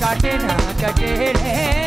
रे ना कटे रे।